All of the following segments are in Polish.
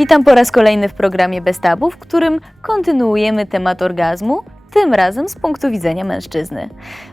Witam po raz kolejny w programie Bez Tabu, w którym kontynuujemy temat orgazmu, tym razem z punktu widzenia mężczyzny.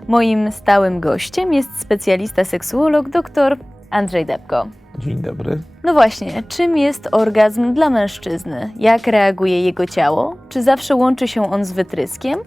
Moim stałym gościem jest specjalista seksuolog dr Andrzej Debko. Dzień dobry. No właśnie, czym jest orgazm dla mężczyzny? Jak reaguje jego ciało? Czy zawsze łączy się on z wytryskiem?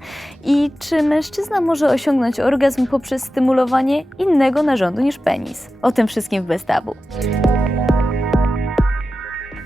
I czy mężczyzna może osiągnąć orgazm poprzez stymulowanie innego narządu niż penis? O tym wszystkim w Bez Tabu.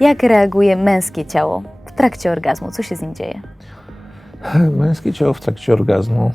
Jak reaguje męskie ciało w trakcie orgazmu? Co się z nim dzieje? Męskie ciało w trakcie orgazmu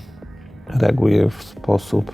reaguje w sposób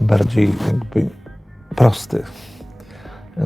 bardziej jakby prosty.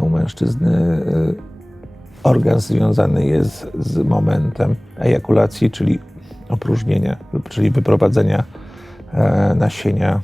U mężczyzny y, orgazm związany jest z momentem ejakulacji, czyli opróżnienia, czyli wyprowadzenia e, nasienia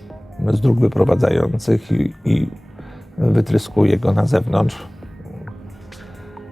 z dróg wyprowadzających i, i wytrysku jego na zewnątrz.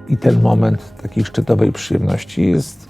I ten moment takiej szczytowej przyjemności jest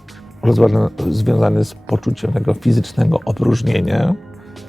związany z poczuciem tego fizycznego opróżnienia,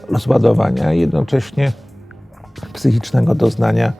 rozładowania jednocześnie psychicznego doznania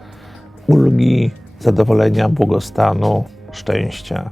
ulgi, zadowolenia, błogostanu, szczęścia.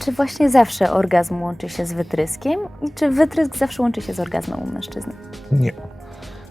Czy właśnie zawsze orgazm łączy się z wytryskiem? I czy wytrysk zawsze łączy się z orgazmem u mężczyzny? Nie.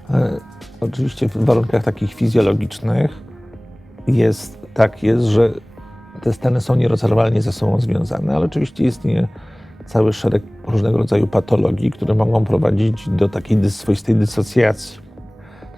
E, oczywiście w warunkach takich fizjologicznych jest tak jest, że te stany są nierozerwalnie ze sobą związane, ale oczywiście istnieje cały szereg różnego rodzaju patologii, które mogą prowadzić do takiej swoistej dysocjacji.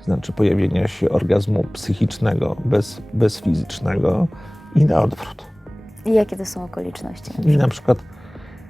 Znaczy pojawienia się orgazmu psychicznego bez, bez fizycznego i na odwrót. I jakie to są okoliczności? I na przykład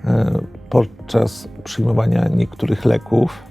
e, podczas przyjmowania niektórych leków,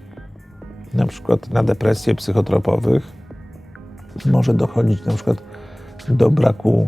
na przykład na depresje psychotropowych, może dochodzić na przykład do braku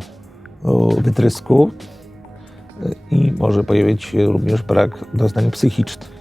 o, wytrysku e, i może pojawić się również brak doznań psychicznych.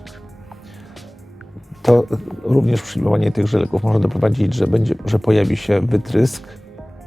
To również przyjmowanie tychże leków może doprowadzić, że, będzie, że pojawi się wytrysk,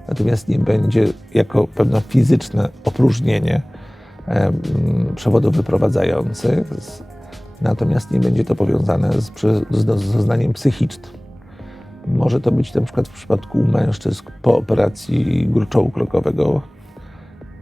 natomiast nie będzie jako pewne fizyczne opróżnienie przewodów wyprowadzających, natomiast nie będzie to powiązane z, z, do- z doznaniem psychicznym. Może to być na przykład w przypadku mężczyzn po operacji gruczołu krokowego,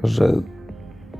że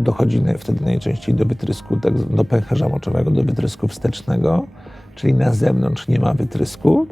dochodzi wtedy najczęściej do wytrysku, tak, do pęcherza moczowego, do wytrysku wstecznego, czyli na zewnątrz nie ma wytrysku,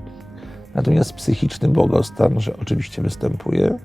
natomiast psychiczny błogostan, że oczywiście występuje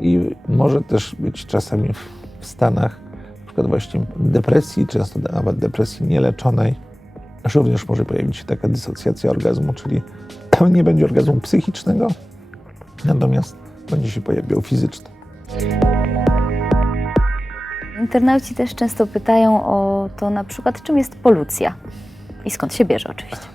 i może też być czasami w, stanach na przykład właśnie depresji, często nawet depresji nieleczonej, również może pojawić się taka dysocjacja orgazmu, czyli nie będzie orgazmu psychicznego, natomiast będzie się pojawiał fizyczny. Internauci też często pytają o to na przykład, czym jest polucja i skąd się bierze oczywiście.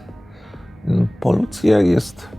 Polucja jest,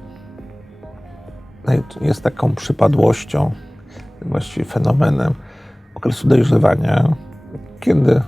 jest taką przypadłością, właściwie fenomenem okresu dojrzewania, kiedy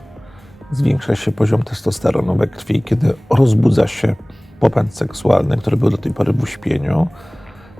zwiększa się poziom testosteronu we krwi, kiedy rozbudza się popęd seksualny, który był do tej pory w uśpieniu,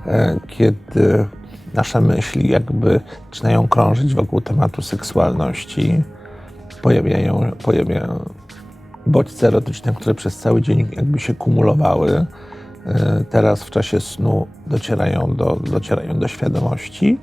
e, kiedy nasze myśli jakby zaczynają krążyć wokół tematu seksualności, pojawiają, pojawiają bodźce erotyczne, które przez cały dzień jakby się kumulowały, e, teraz w czasie snu docierają do, docierają do świadomości.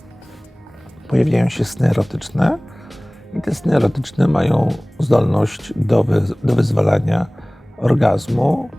Pojawiają się sny erotyczne i te sny erotyczne mają zdolność do, do wyzwalania orgazmu,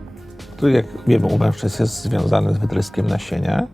który jak wiemy u mężczyzn jest związany z wytryskiem nasienia.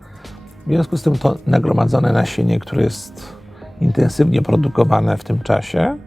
W związku z tym to nagromadzone nasienie, które jest intensywnie produkowane w tym czasie,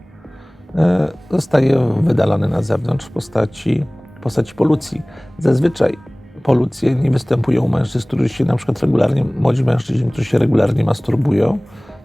zostaje wydalony na zewnątrz w postaci, w postaci polucji. Zazwyczaj polucje nie występują u mężczyzn, którzy się na przykład regularnie, młodzi mężczyźni, którzy się regularnie masturbują,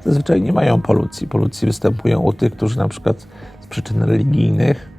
zazwyczaj nie mają polucji. Polucje występują u tych, którzy na przykład z przyczyn religijnych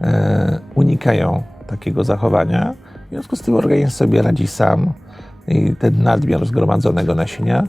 e, unikają takiego zachowania. W związku z tym organizm sobie radzi sam i ten nadmiar zgromadzonego nasienia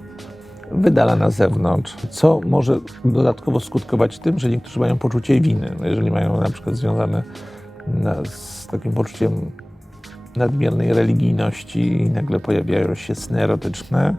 wydala na zewnątrz, co może dodatkowo skutkować tym, że niektórzy mają poczucie winy. No, Jeżeli mają na przykład związane z takim poczuciem nadmiernej religijności i nagle pojawiają się sny erotyczne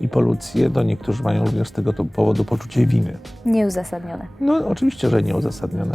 i polucje, to niektórzy mają również z tego powodu poczucie winy. Nieuzasadnione. No oczywiście, że nieuzasadnione.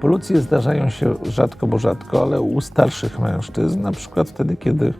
Polucje zdarzają się rzadko, bo rzadko, ale u starszych mężczyzn, na przykład wtedy, kiedy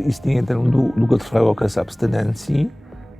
istnieje ten dłu- długotrwały okres abstynencji,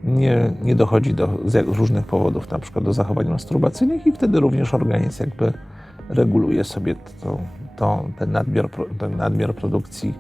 nie, nie dochodzi do z różnych powodów, na przykład do zachowań masturbacyjnych i wtedy również organizm jakby reguluje sobie to, to, ten, nadmiar, ten nadmiar produkcji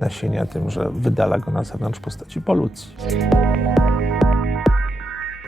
nasienia tym, że wydala go na zewnątrz w postaci polucji.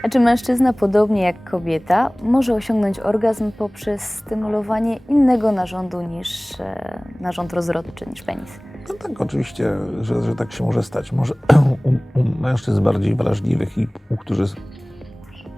A czy mężczyzna, podobnie jak kobieta, może osiągnąć orgazm poprzez stymulowanie innego narządu niż e, narząd rozrodczy, niż penis? No tak, oczywiście, że, że tak się może stać. Może u, u mężczyzn bardziej wrażliwych i u którzy,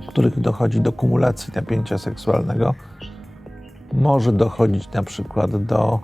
których dochodzi do kumulacji napięcia seksualnego, może dochodzić na przykład do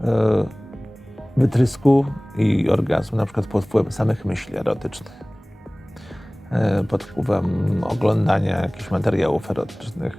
e, wytrysku i orgazmu, na przykład pod wpływem samych myśli erotycznych, e, pod wpływem oglądania jakichś materiałów erotycznych,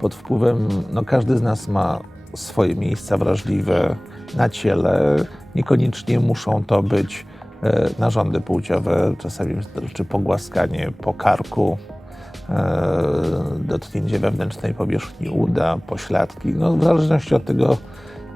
pod wpływem, no każdy z nas ma swoje miejsca wrażliwe na ciele, niekoniecznie muszą to być e, narządy płciowe, czasami wystarczy pogłaskanie po karku, e, dotknięcie wewnętrznej powierzchni uda, pośladki, no w zależności od tego,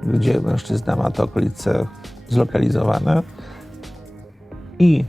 gdzie mężczyzna ma te okolice zlokalizowane i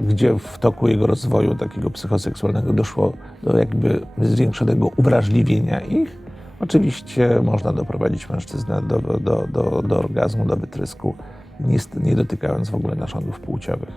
gdzie w toku jego rozwoju takiego psychoseksualnego doszło do jakby zwiększonego uwrażliwienia ich, oczywiście można doprowadzić mężczyznę do, do, do, do orgazmu, do wytrysku, nie, nie dotykając w ogóle narządów płciowych.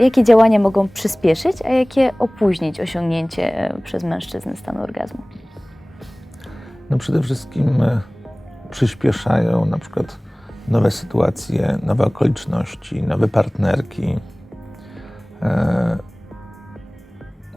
Jakie działania mogą przyspieszyć, a jakie opóźnić osiągnięcie e, przez mężczyznę stanu orgazmu? No przede wszystkim e, przyspieszają na przykład nowe sytuacje, nowe okoliczności, nowe partnerki. E,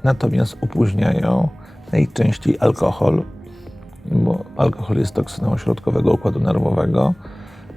natomiast opóźniają najczęściej alkohol, bo alkohol jest toksyną środkowego układu nerwowego,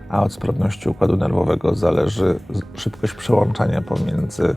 a od sprawności układu nerwowego zależy szybkość przełączania pomiędzy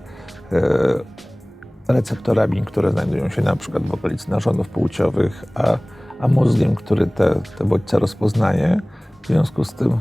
e, receptorami, które znajdują się na przykład w okolicy narządów płciowych, a, a mózgiem, który te, te bodźce rozpoznaje. W związku z tym,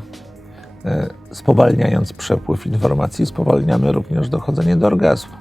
e, spowalniając przepływ informacji, spowalniamy również dochodzenie do orgazmu.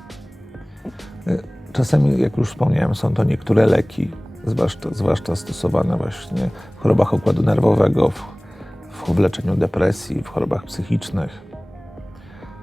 Czasami, jak już wspomniałem, są to niektóre leki, zwłaszcza, zwłaszcza stosowane właśnie w chorobach układu nerwowego, w, w leczeniu depresji, w chorobach psychicznych.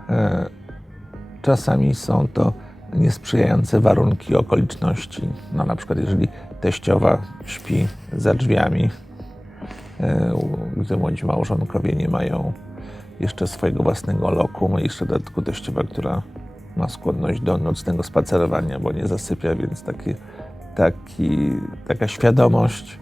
E, Czasami są to niesprzyjające warunki, okoliczności. No, na przykład, jeżeli teściowa śpi za drzwiami, e, gdy młodzi małżonkowie nie mają jeszcze swojego własnego lokum, jeszcze dodatku teściowa, która ma skłonność do nocnego spacerowania, bo nie zasypia, więc taki, taki, taka świadomość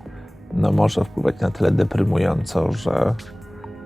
no, może wpływać na tyle deprymująco, że,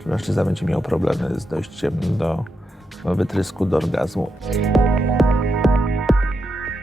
mężczyzna będzie miał problemy z dojściem do, do wytrysku, do orgazmu.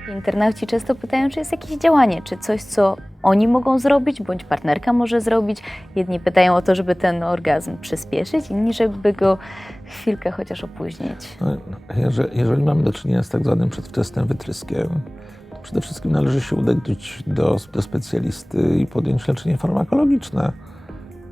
Internauci często pytają, czy jest jakieś działanie, czy coś, co oni mogą zrobić, bądź partnerka może zrobić. Jedni pytają o to, żeby ten orgazm przyspieszyć, inni, żeby go chwilkę chociaż opóźnić. No, Jeżeli, jeżeli mamy do czynienia z tak zwanym przedwczesnym wytryskiem, to przede wszystkim należy się udać do, do specjalisty i podjąć leczenie farmakologiczne,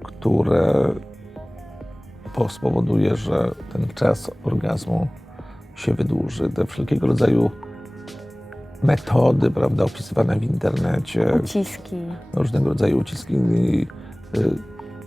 które po- spowoduje, że ten czas orgazmu się wydłuży. Te wszelkiego rodzaju metody, prawda, opisywane w internecie, Uciski. różnego rodzaju uciski. y,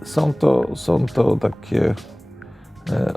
Są to, są to takie e,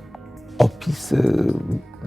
opisy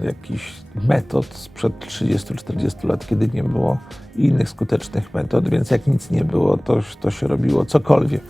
jakichś metod sprzed 30-40 lat, kiedy nie było innych skutecznych metod, więc jak nic nie było, to, to się robiło cokolwiek.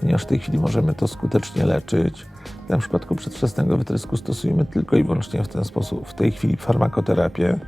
Ponieważ w tej chwili możemy to skutecznie leczyć. Na przypadku przedwczesnego wytrysku stosujemy tylko i wyłącznie w ten sposób, w tej chwili farmakoterapię.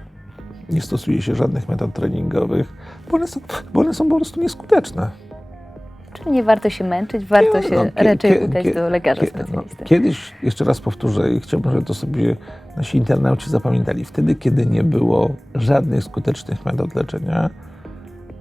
Nie stosuje się żadnych metod treningowych, bo one są, bo one są po prostu nieskuteczne. Czyli nie warto się męczyć, warto Nie, się no, kie- raczej kie- udać kie- do lekarza kie- no, specjalisty. Kiedyś, jeszcze raz powtórzę i chciałbym, żeby to sobie nasi internauci zapamiętali, wtedy, kiedy nie było żadnych skutecznych metod leczenia,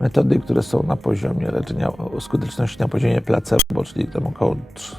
metody, które są na poziomie leczenia, o skuteczności na poziomie placebo, czyli tam około trz-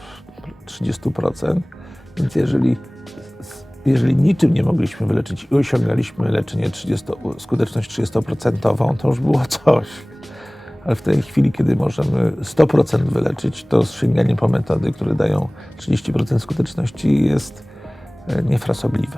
30%, więc jeżeli, jeżeli niczym nie mogliśmy wyleczyć i osiągaliśmy leczenie 30, skuteczność 30%, to już było coś ale w tej chwili, kiedy możemy 100% wyleczyć, to sięganie po metody, które dają 30% skuteczności jest e, niefrasobliwe.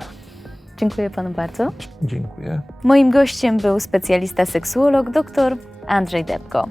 Dziękuję panu bardzo. Dziękuję. Moim gościem był specjalista seksuolog dr Andrzej Debko.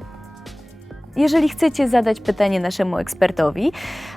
Jeżeli chcecie zadać pytanie naszemu ekspertowi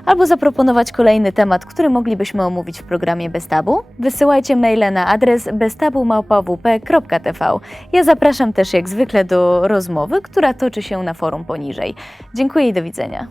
albo zaproponować kolejny temat, który moglibyśmy omówić w programie Bez Tabu, wysyłajcie maile na adres beztabumałpawp.tv. Ja zapraszam też jak zwykle do rozmowy, która toczy się na forum poniżej. Dziękuję i do widzenia.